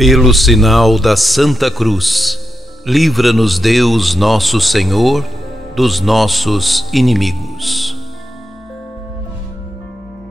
Pelo sinal da Santa Cruz, livra-nos Deus Nosso Senhor dos nossos inimigos.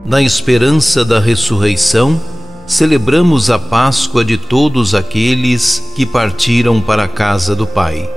Na esperança da ressurreição, celebramos a Páscoa de todos aqueles que partiram para a casa do Pai.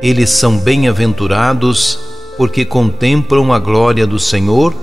Eles são bem-aventurados porque contemplam a glória do Senhor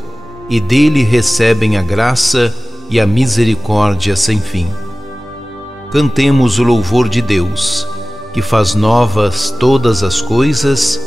e dele recebem a graça e a misericórdia sem fim cantemos o louvor de Deus, que faz novas todas as coisas,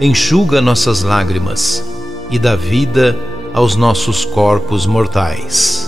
enxuga nossas lágrimas e dá vida aos nossos corpos mortais.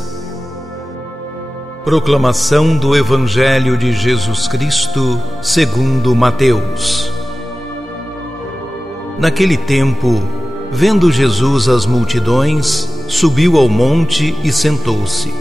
Proclamação do Evangelho de Jesus Cristo, segundo Mateus. Naquele tempo, vendo Jesus as multidões, subiu ao monte e sentou-se.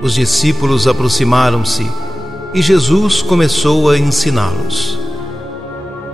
Os discípulos aproximaram-se e Jesus começou a ensiná-los.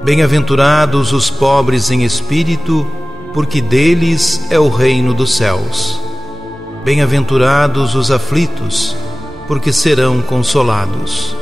Bem-aventurados os pobres em espírito, porque deles é o reino dos céus. Bem-aventurados os aflitos, porque serão consolados.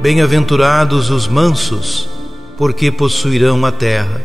Bem-aventurados os mansos, porque possuirão a terra.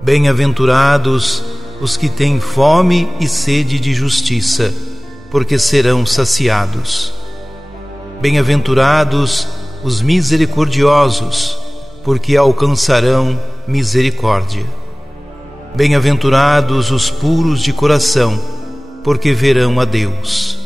Bem-aventurados os que têm fome e sede de justiça, porque serão saciados. Bem-aventurados os misericordiosos, porque alcançarão misericórdia. Bem-aventurados os puros de coração, porque verão a Deus.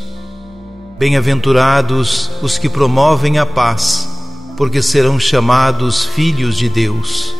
Bem-aventurados os que promovem a paz, porque serão chamados filhos de Deus.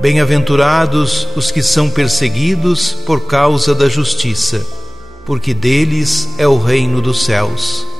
Bem-aventurados os que são perseguidos por causa da justiça, porque deles é o reino dos céus.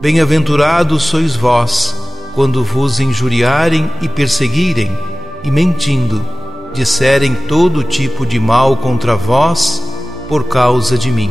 Bem-aventurados sois vós, quando vos injuriarem e perseguirem, e mentindo, disserem todo tipo de mal contra vós por causa de mim.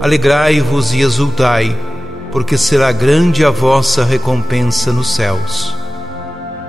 Alegrai-vos e exultai, porque será grande a vossa recompensa nos céus.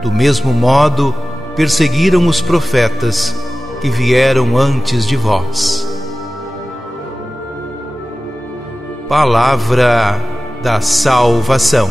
Do mesmo modo, perseguiram os profetas que vieram antes de vós. Palavra da salvação.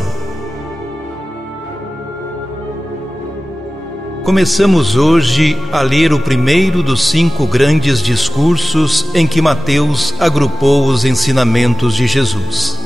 Começamos hoje a ler o primeiro dos cinco grandes discursos em que Mateus agrupou os ensinamentos de Jesus.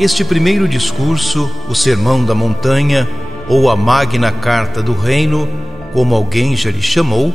Este primeiro discurso, o Sermão da Montanha, ou a Magna Carta do Reino, como alguém já lhe chamou,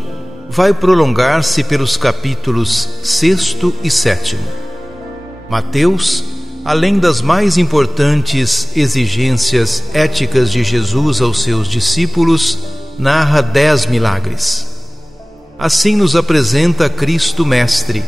vai prolongar-se pelos capítulos 6 e 7. Mateus além das mais importantes exigências éticas de Jesus aos seus discípulos, narra dez milagres. Assim nos apresenta Cristo Mestre,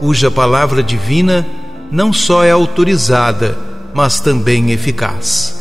cuja palavra divina não só é autorizada, mas também eficaz.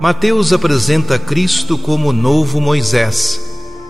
Mateus apresenta Cristo como novo Moisés,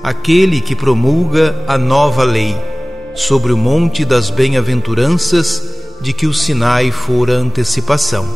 aquele que promulga a nova lei, sobre o Monte das Bem-aventuranças de que o Sinai fora antecipação.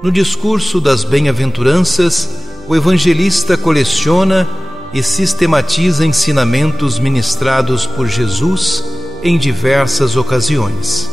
No discurso das bem-aventuranças, o evangelista coleciona e sistematiza ensinamentos ministrados por Jesus em diversas ocasiões.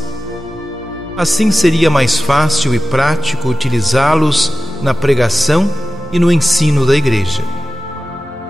Assim seria mais fácil e prático utilizá-los na pregação e no ensino da Igreja.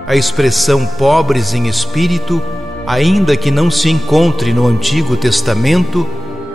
A expressão pobres em espírito, ainda que não se encontre no Antigo Testamento,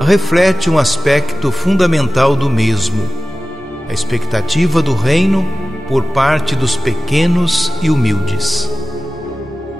reflete um aspecto fundamental do mesmo: a expectativa do reino por parte dos pequenos e humildes.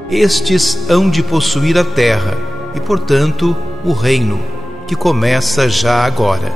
Estes hão de possuir a terra e, portanto, o reino, que começa já agora.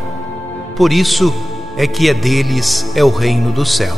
Por isso é que é deles é o reino do céu.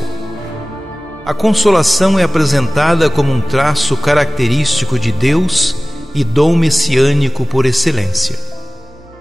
A consolação é apresentada como um traço característico de Deus e dom messiânico por excelência.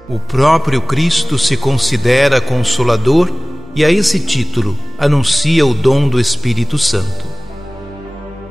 O próprio Cristo se considera consolador e a esse título anuncia o dom do Espírito Santo.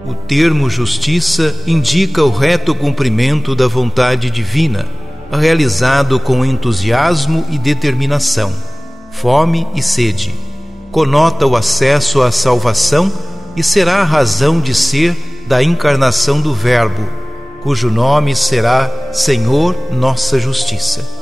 O termo justiça indica o reto cumprimento da vontade divina, realizado com entusiasmo e determinação, fome e sede. Conota o acesso à salvação e será a razão de ser da encarnação do Verbo, cujo nome será Senhor Nossa Justiça.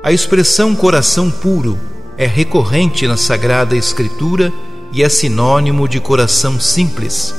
A expressão coração puro é recorrente na Sagrada Escritura e é sinônimo de coração simples.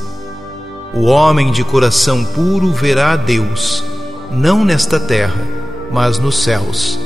O homem de coração puro verá a Deus, não nesta terra, mas nos céus,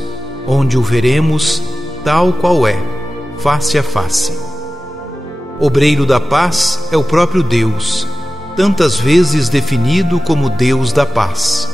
onde o veremos tal qual é, face a face. Obreiro da paz é o próprio Deus, tantas vezes definido como Deus da paz.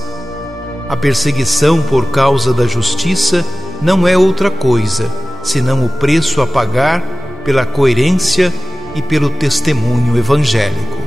A perseguição por causa da justiça não é outra coisa senão o preço a pagar pela coerência e pelo testemunho evangélico.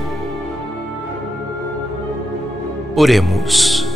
Oremos.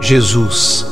Jesus,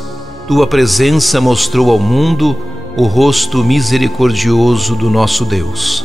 tua presença mostrou ao mundo o rosto misericordioso do nosso Deus.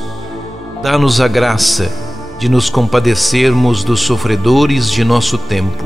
Dá-nos a graça de nos compadecermos dos sofredores de nosso tempo,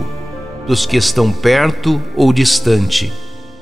dos que estão perto ou distante,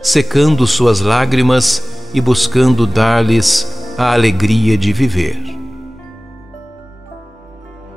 secando suas lágrimas e buscando dar-lhes a alegria de viver.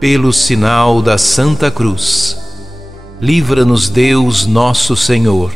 Pelo sinal da Santa Cruz, livra-nos Deus nosso Senhor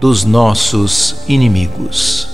dos nossos inimigos.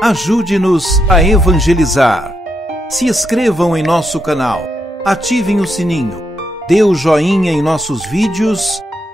Ajude-nos a evangelizar. Se inscrevam em nosso canal, ativem o sininho, dê o joinha em nossos vídeos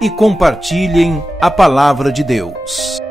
e compartilhem a palavra de Deus.